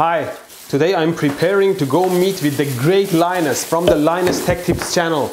Hi, today I'm preparing to go meet with the great Linus from the Linus Tech Tips channel.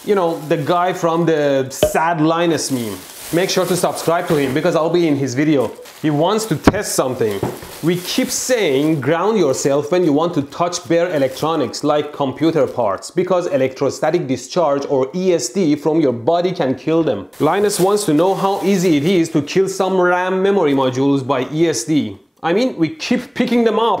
You know, the guy from the sad Linus meme. Make sure to subscribe to him because I'll be in his video. He wants to test something. We keep saying ground yourself when you want to touch bare electronics like computer parts because electrostatic discharge or ESD from your body can kill them. Linus wants to know how easy it is to kill some RAM memory modules by ESD. I mean, we keep picking them up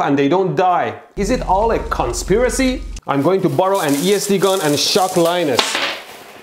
and they don't die. Is it all a conspiracy? I'm going to borrow an ESD gun and shock Linus.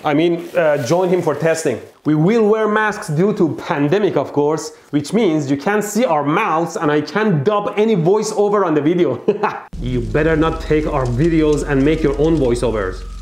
I mean, uh, join him for testing. We will wear masks due to pandemic, of course, which means you can't see our mouths and I can't dub any voiceover on the video. you better not take our videos and make your own voiceovers.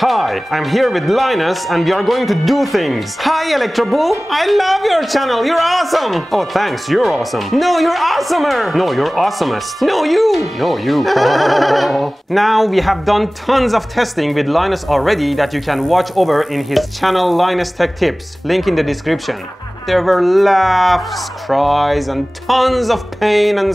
Hi, I'm here with Linus and we are going to do things. Hi Electroboom, I love your channel, you're awesome. Oh thanks, you're awesome. No, you're awesomer. No, you're awesomest. No, you. No, you. now we have done tons of testing with Linus already that you can watch over in his channel Linus Tech Tips, link in the description. There were laughs, cries, and tons of pain and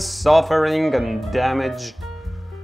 suffering and damage.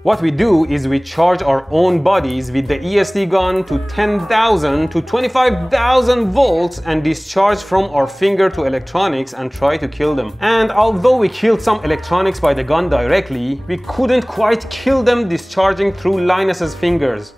What we do is we charge our own bodies with the ESD gun to 10,000 to 25,000 volts and discharge from our finger to electronics and try to kill them. And although we killed some electronics by the gun directly, we couldn't quite kill them discharging through Linus's fingers.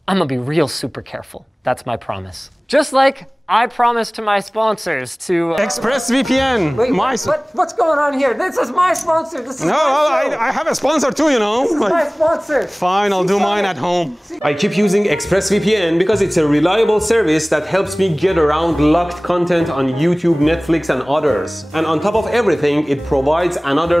I'm gonna be real super careful. That's my promise. Just like I promised to my sponsors to. Uh, ExpressVPN. Wait, my what, what's going on here? This is my sponsor. This is no, my I, I, have a sponsor too, you know. This is my sponsor. Fine, I'll do mine at home. I keep using ExpressVPN because it's a reliable service that helps me get around locked content on YouTube, Netflix, and others. And on top of everything, it provides another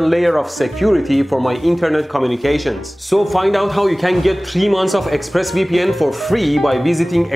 layer of security for my internet communications. So find out how you can get three months of ExpressVPN for free by visiting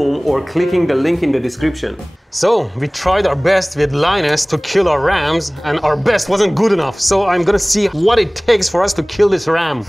expressvpn.com/electroboom or clicking the link in the description. So we tried our best with Linus to kill our rams and our best wasn't good enough. So I'm gonna see what it takes for us to kill this ram.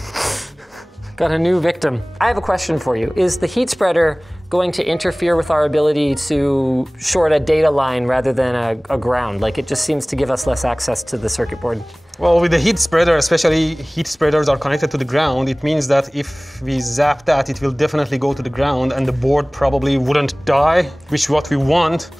Got a new victim. I have a question for you. Is the heat spreader going to interfere with our ability to short a data line rather than a, a ground? Like it just seems to give us less access to the circuit board. Well, with the heat spreader, especially heat spreaders are connected to the ground, it means that if we zap that, it will definitely go to the ground and the board probably wouldn't die, which is what we want.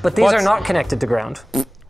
But these but, are not connected to ground.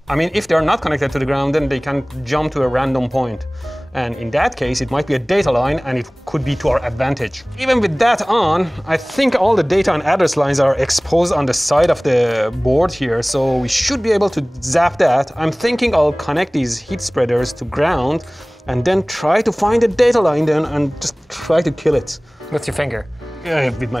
I mean, if they're not connected to the ground, then they can jump to a random point. And in that case, it might be a data line and it could be to our advantage. Even with that on, I think all the data and address lines are exposed on the side of the board here. So we should be able to zap that. I'm thinking I'll connect these heat spreaders to ground and then try to find a data line then and just try to kill it. With your finger? Yeah, with my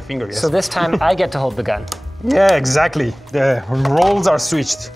finger, yes. So this time I get to hold the gun. Yeah, exactly. The roles are switched.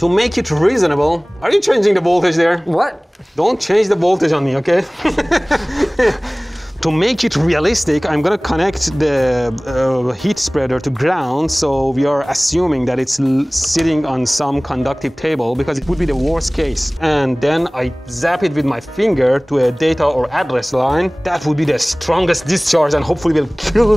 To make it reasonable, are you changing the voltage there? What? Don't change the voltage on me, okay? to make it realistic, I'm gonna connect the uh, heat spreader to ground, so we are assuming that it's sitting on some conductive table because it would be the worst case. And then I zap it with my finger to a data or address line. That would be the strongest discharge and hopefully will kill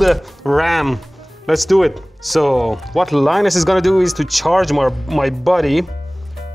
the RAM. Let's do it. So what Linus is gonna do is to charge my, my body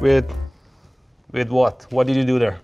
with, with what? What did you do there?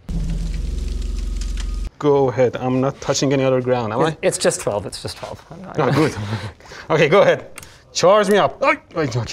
Go ahead, I'm not touching any other ground, am I? It's just 12, it's just 12. Oh, good. okay, go ahead. Charge me up. Okay.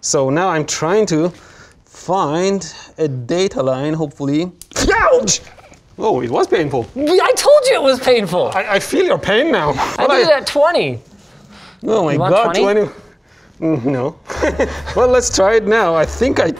So now I'm trying to find a data line, hopefully. Ouch! Oh, it was painful. I told you it was painful. I, I feel your pain now. I did it at 20. Oh my god, 20? 20? Mm, no. well, let's try it now. I think I,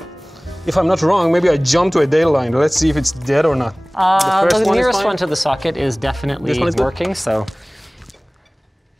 if I'm not wrong, maybe I jump to a data line. Let's see if it's dead or not. Uh, the, the one nearest one to the socket is definitely is working, good? so.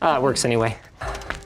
Uh, it works anyway.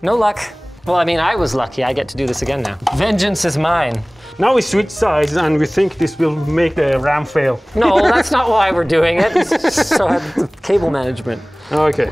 No luck. Well, I mean, I was lucky. I get to do this again now. Vengeance is mine. Now we switch sides and we think this will make the RAM fail. No, that's not why we're doing it. It's so cable management. Okay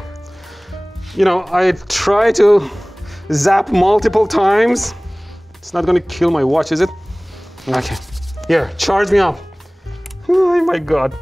you know, I try to zap multiple times. It's not gonna kill my watch, is it? Okay, here, charge me up. Oh my God.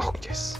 Oh, yes.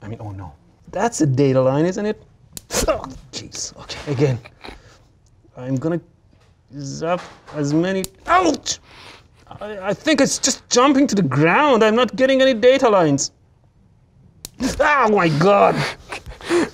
I mean, oh no. That's a data line, isn't it? Oh, jeez. Okay, again. I'm gonna zap as many, ouch! I, I think it's just jumping to the ground. I'm not getting any data lines. Oh my god.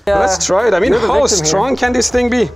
Let's try it. I mean, how victim here. strong can this thing be?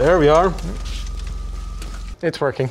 There we are. It's working.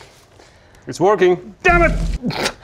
It's working. Damn it!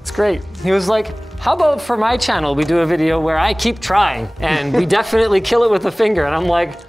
It's great. He was like, how about for my channel, we do a video where I keep trying and we definitely kill it with a finger. And I'm like,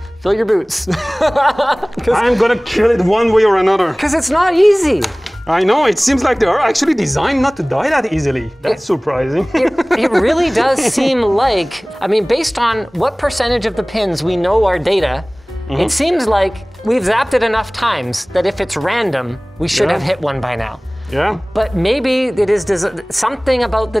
fill your boots. I'm gonna kill it one way or another. Because it's not easy. I know, it seems like they are actually designed not to die that easily. That's surprising. It really does seem like, I mean, based on what percentage of the pins we know are data, Mm-hmm. it seems like we've zapped it enough times that if it's random, we should Yeah. have hit one by now. yeah. But maybe it is des- something about the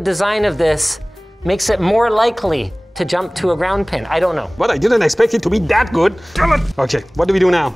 design of this makes it more likely to jump to a ground pin. I don't know. But I didn't expect it to be that good. It! Okay, what do we do now?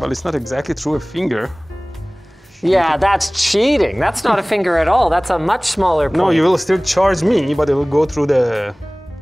Well, it's not exactly through a finger. Yeah, that's cheating. That's not a finger at all. That's a much smaller point. No, you will still charge me, but it will go through the.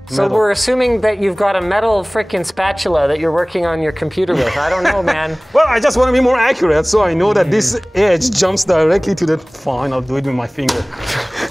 so metal. we're assuming that you've got a metal freaking spatula that you're working on your computer with. I don't know, man. Well, I just want to be more accurate, so I know that this hmm. edge jumps directly to the. Fine, I'll do it with my finger.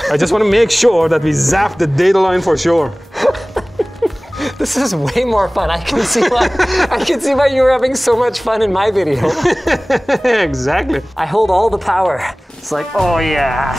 I just want to make sure that we zap the data line for sure. This is way more fun. I can see why. I can see why you were having so much fun in my video. exactly. I hold all the power. It's like, oh yeah,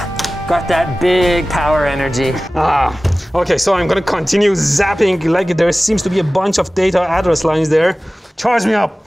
got that big power energy. Ah, okay, so I'm gonna continue zapping like there seems to be a bunch of data address lines there. Charge me up.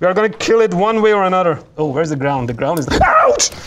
We are gonna kill it one way or another. Oh, where's the ground? The ground is. Ouch!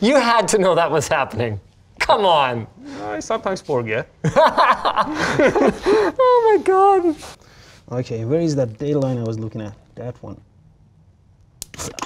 You had to know that was happening. Come on. I sometimes forget. Oh my god. Okay, where is that data line I was looking at? That one.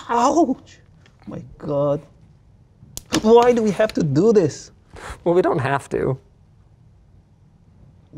Ouch! My god. Why do we have to do this? Well, we don't have to.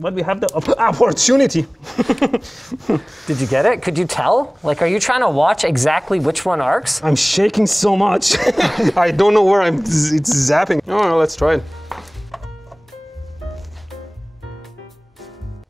But we have the op- opportunity. Did you get it? Could you tell? Like, are you trying to watch exactly which one arcs? I'm shaking so much. I don't know where I'm. It's zapping. Oh, no, let's try it.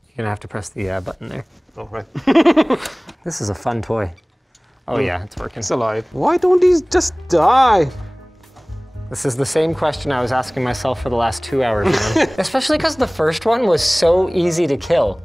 You're gonna have to press the uh, button there. Oh, right. This is a fun toy. Oh yeah, it's working. It's alive. Why don't these just die? This is the same question I was asking myself for the last two hours, man. Especially because the first one was so easy to kill.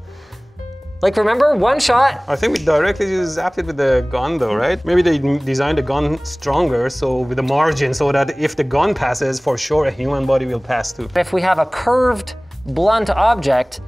Like, remember one shot? I think we directly just zapped it with the gun though, right? Maybe they designed the gun stronger, so with the margin, so that if the gun passes, for sure a human body will pass too. If we have a curved, blunt object,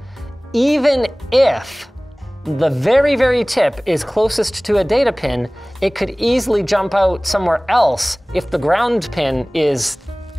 even if the very, very tip is closest to a data pin, it could easily jump out somewhere else if the ground pin is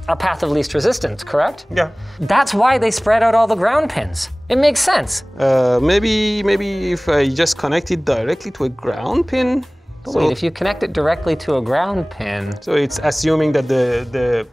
a path of least resistance, correct? Yeah. That's why they spread out all the ground pins. It makes sense. Uh, maybe, maybe if I just connect it directly to a ground pin. So, Wait, if you connect it directly to a ground pin, so it's assuming that the the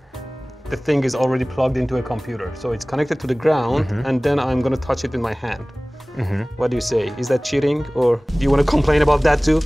the thing is already plugged into a computer. So it's connected to the ground, and then I'm gonna touch it in my hand. What do you say? Is that cheating, or do you want to complain about that too?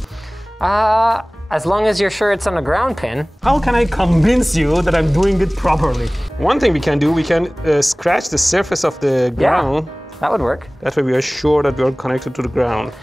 uh, as long as you're sure it's on a ground pin, How can I convince you that I'm doing it properly? One thing we can do, we can uh, scratch the surface of the ground. Yeah, that would work. That way we are sure that we are connected to the ground.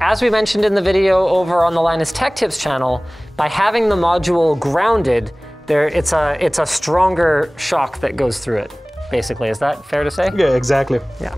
As we mentioned in the video over on the Linus Tech Tips channel, by having the module grounded, there it's a it's a stronger shock that goes through it. Basically, is that fair to say? Yeah, exactly. Yeah.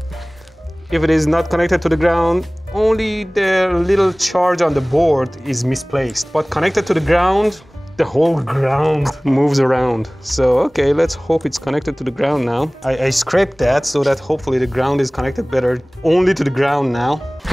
If it is not connected to the ground, only the little charge on the board is misplaced. But connected to the ground, the whole ground moves around. So, okay, let's hope it's connected to the ground now. I, I scraped that so that hopefully the ground is connected better only to the ground now.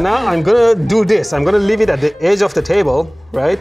now I'm gonna do this. I'm gonna leave it at the edge of the table, right?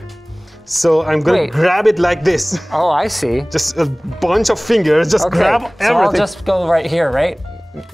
So I'm gonna Wait. grab it like this. Oh, I see. Just a bunch of fingers, just Okay, grab so everything. I'll just go right here, right?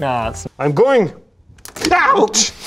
No, it's I'm going. Ouch!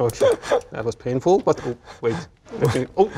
Okay, that was painful, but oh, wait. Me- oh,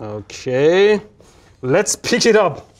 okay. Let's pitch it up.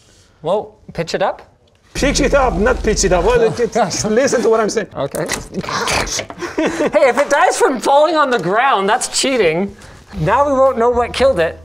whoa. Pitch it up. Pitch it up, not pitch it up. Well, listen to what I'm saying. Okay. hey, if it dies from falling on the ground, that's cheating. Now we won't know what killed it.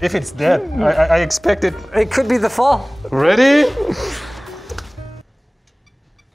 If it's dead, I, I, I expect it. It could be the fall. Ready?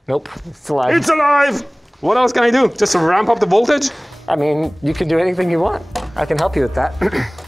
Nope, it's alive. It's alive! What else can I do? Just ramp up the voltage? I mean, you can do anything you want. I can help you with that.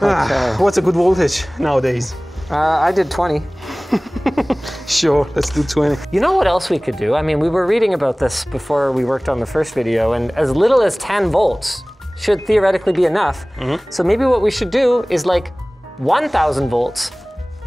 Ah, what's a good voltage nowadays? Uh, I did 20. Sure, let's do 20. You know what else we could do? I mean, we were reading about this before we worked on the first video, and as little as 10 volts should theoretically be enough. So maybe what we should do is like 1,000 volts,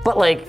but like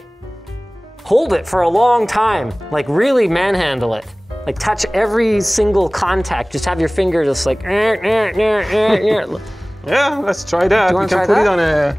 hold it for a long time, like really manhandle it. Like touch every single contact. Just have your finger just like. "Eh, eh, eh, eh, eh." Yeah, let's try that. we can put it on a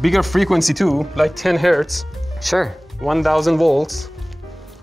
bigger frequency too, like 10 hertz, Sure. 1000 volts.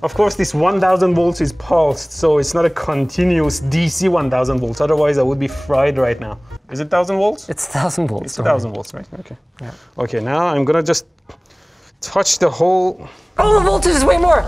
Of course, this 1000 volts is pulsed, so it's not a continuous DC 1000 volts. Otherwise, I would be fried right now. Is it 1000 volts? It's 1,000 volts. It's don't 1000 volts, right? Okay. Yeah. Okay, now I'm gonna just touch the whole. Oh, the voltage is way more.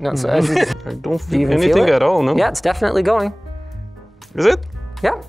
No, so as you- I don't feel even anything feel at all, no? Yeah, it's definitely going. Is it? Yeah.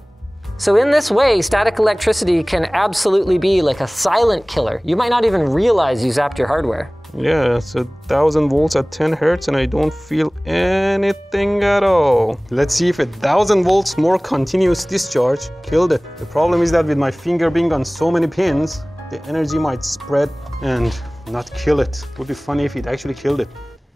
So in this way, static electricity can absolutely be like a silent killer. You might not even realize you zapped your hardware. Yeah, it's a thousand volts at 10 hertz, and I don't feel anything at all. Let's see if a thousand volts more continuous discharge killed it. The problem is that with my finger being on so many pins, the energy might spread and not kill it. Would be funny if it actually killed it.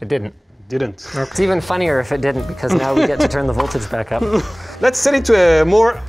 It didn't. Didn't. It's even funnier if it didn't because now we get to turn the voltage back up. Let's set it to a more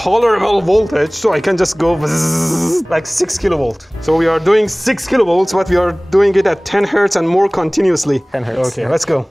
tolerable voltage so I can just go bzzz, like 6 kilovolt. So we are doing 6 kilovolts, but we are doing it at 10 hertz and more continuously. 10 hertz, Okay, yeah. let's go.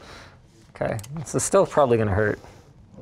Okay, this is still probably gonna hurt.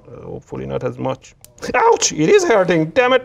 Uh, hopefully not as much. Ouch! It is hurting, damn it!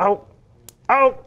Ow! Ow!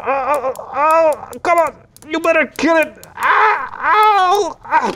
Ow! Ow! ow. Come on! You better kill it! Ah! Ow! Ah.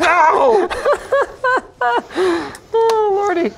Ow! Oh, lordy.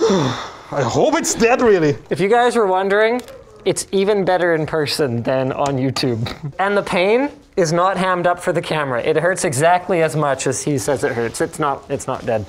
I hope it's dead, really. If you guys were wondering, it's even better in person than on YouTube. And the pain is not hammed up for the camera. It hurts exactly as much as he says it hurts. It's not, it's not dead.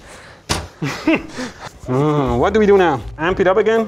Hmm, what do we do now? Amp it up again?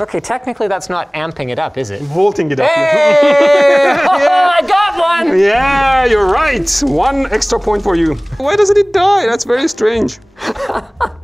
Okay, technically that's not amping it up, is it? Volting it up. Hey! I got one! Yeah, you're right. One extra point for you. Why doesn't it die? That's very strange.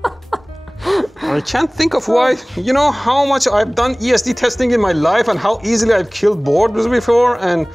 I can't think of why. You know how much I've done ESD testing in my life and how easily I've killed boards before and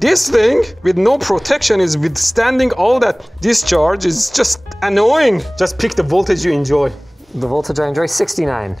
this thing with no protection is withstanding all that discharge is just annoying. Just pick the voltage you enjoy. The voltage I enjoy, 69.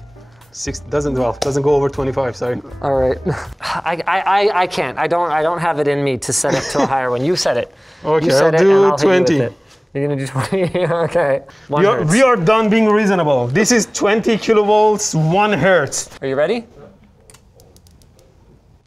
Six doesn't well doesn't go over 25. Sorry. All right. I, I, I, can't. I don't I don't have it in me to set it to a higher one. You set it. Okay, you set I'll it do and I'll hit you with 20. You're gonna do 20? okay. One We are, we are done being reasonable. This is 20 kilovolts, one hertz. Are you ready?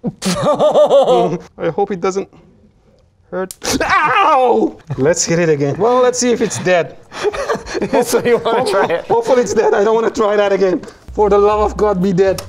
I hope it doesn't hurt. Ow! Let's hit it again. Well, let's see if it's dead. so you want to try it? Hopefully it's dead. I don't want to try that again. For the love of God, be dead.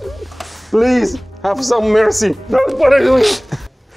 Please, have some mercy. No, what you doing?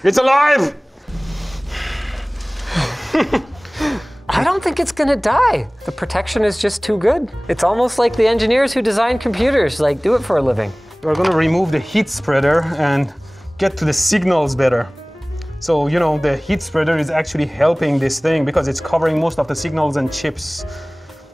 It's alive! I don't think it's gonna die. The protection is just too good. It's almost like the engineers who design computers, like do it for a living. We're gonna remove the heat spreader and get to the signals better. So, you know, the heat spreader is actually helping this thing because it's covering most of the signals and chips.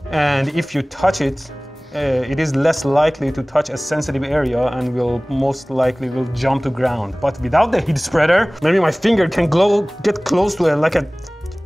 And if you touch it, uh, it is less likely to touch a sensitive area and will most likely will jump to ground. But without the heat spreader, maybe my finger can glow, get close to a, like a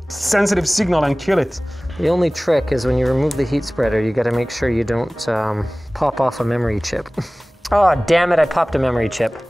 sensitive signal and kill it. The only trick is when you remove the heat spreader, you gotta make sure you don't um, pop off a memory chip. oh, damn it, I popped a memory chip.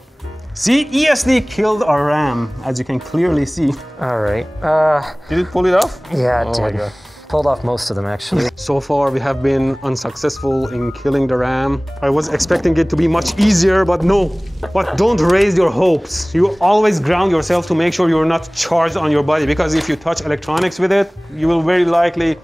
See, ESD killed our RAM, as you can clearly see. All right. Uh, Did it pull it off? yeah, it Oh my. God. Pulled off most of them, actually. So far, we have been unsuccessful in killing the ram. I was expecting it to be much easier, but no. But don't raise your hopes. You always ground yourself to make sure you're not charged on your body, because if you touch electronics with it, you will very likely,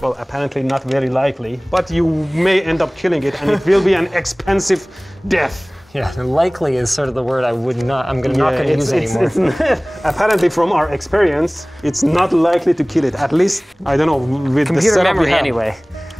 well, apparently not very likely, but you may end up killing it, and it will be an expensive death. Yeah, and likely is sort of the word I would not, I'm gonna, not gonna it's- use it's- anymore. it's- apparently, from our experience, it's not likely to kill it. At least, I don't know, with the Computer setup we have. anyway.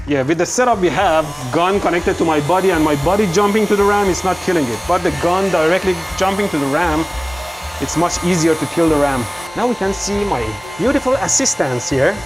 Yeah, with the setup we have, gun connected to my body and my body jumping to the ram is not killing it. But the gun directly jumping to the ram, it's much easier to kill the ram. Now we can see my beautiful assistants here.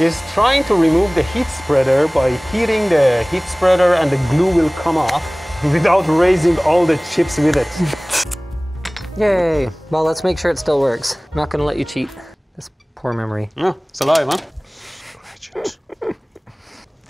is trying to remove the heat spreader by heating the heat spreader and the glue will come off without raising all the chips with it. Yay. Well, let's make sure it still works. I'm not gonna let you cheat. This poor memory. Oh, it's alive, huh? Ratchet.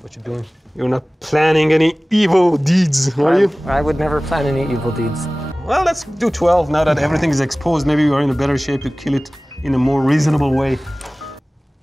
What you doing? You're not planning any evil deeds, are you? I would never plan any evil deeds. Well, let's do 12 now that everything is exposed. Maybe you are in a better shape to kill it in a more reasonable way.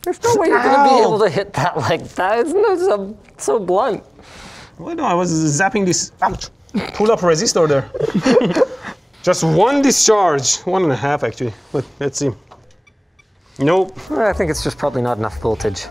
There's no way you're gonna be able to hit that like that. Isn't it so, so blunt? Well, no, I was zapping this ouch, pull-up resistor there. Just one discharge, one and a half actually. But let's see. Nope. Well, I think it's just probably not enough voltage.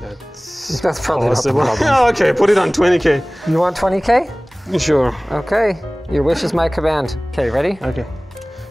That's That's probably possible. not the problem. okay, put it on 20k. You want 20k? Sure. Okay. Your wish is my command. Okay, ready? Okay.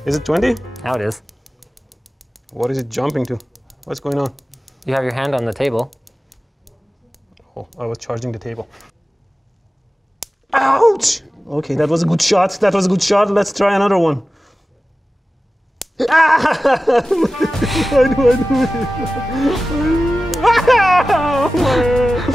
Is it 20? Now it is. What is it jumping to? What's going on? You have your hand on the table. Oh, I was charging the table. Ouch! Okay, that was a good shot. That was a good shot. Let's try another one. Ah! Why do I do it?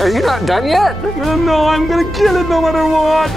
Are you not done yet? no, I'm gonna kill it no matter what.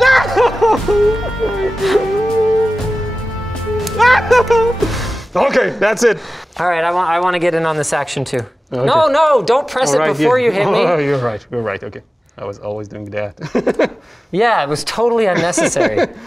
okay, that's it. All right, I want I want to get in on this action too. No, no, don't press All it right, before yeah. you hit me. Oh, you're right. You're right. Okay. I was always doing that. Yeah, it was totally unnecessary.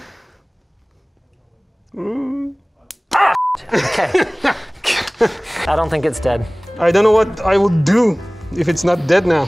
Ah, okay. I don't think it's dead. I don't know what I would do if it's not dead now.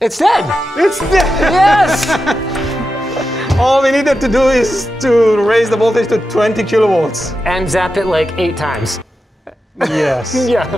It's dead! It's dead! Yes! All we needed to do is to raise the voltage to 20 kilovolts. and zap it like eight times. Yes. Yeah.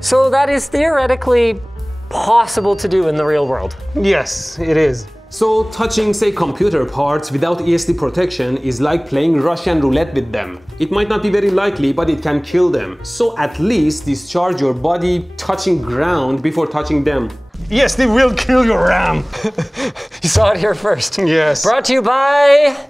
so that is theoretically possible to do in the real world. yes, it is. So touching, say, computer parts without ESD protection is like playing Russian roulette with them. It might not be very likely, but it can kill them. So at least discharge your body touching ground before touching them. Yes, they will kill your RAM. You saw it here first. Yes. Brought to you by.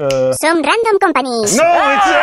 Uh, Some random companies. No,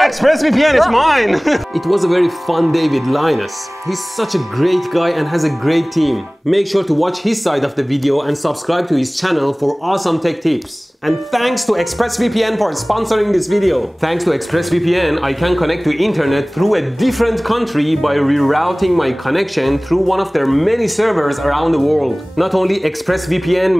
it's ExpressVPN, it's ah. mine. It was a very fun day with Linus. He's such a great guy and has a great team. Make sure to watch his side of the video and subscribe to his channel for awesome tech tips. And thanks to ExpressVPN for sponsoring this video. Thanks to ExpressVPN, I can connect to internet through a different country by rerouting my connection through one of their many servers around the world. Not only ExpressVPN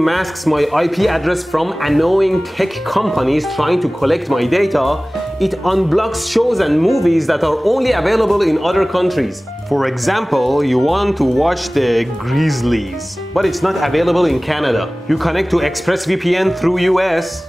masks my IP address from annoying tech companies trying to collect my data, it unblocks shows and movies that are only available in other countries. For example, you want to watch the Grizzlies, but it's not available in Canada. You connect to ExpressVPN through US,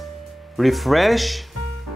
refresh,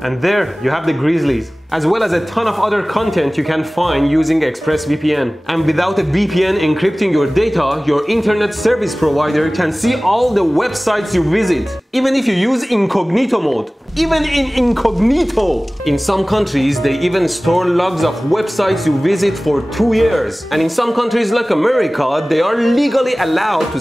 and there you have the Grizzlies, as well as a ton of other content you can find using ExpressVPN. And without a VPN encrypting your data, your internet service provider can see all the websites you visit, even if you use incognito mode. Even in incognito! In some countries, they even store logs of websites you visit for two years. And in some countries like America, they are legally allowed to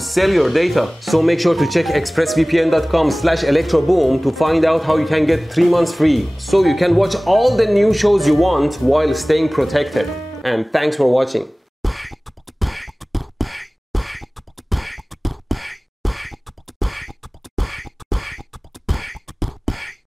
sell your data. So make sure to check expressvpn.com slash electroboom to find out how you can get three months free. So you can watch all the new shows you want while staying protected. And thanks for watching.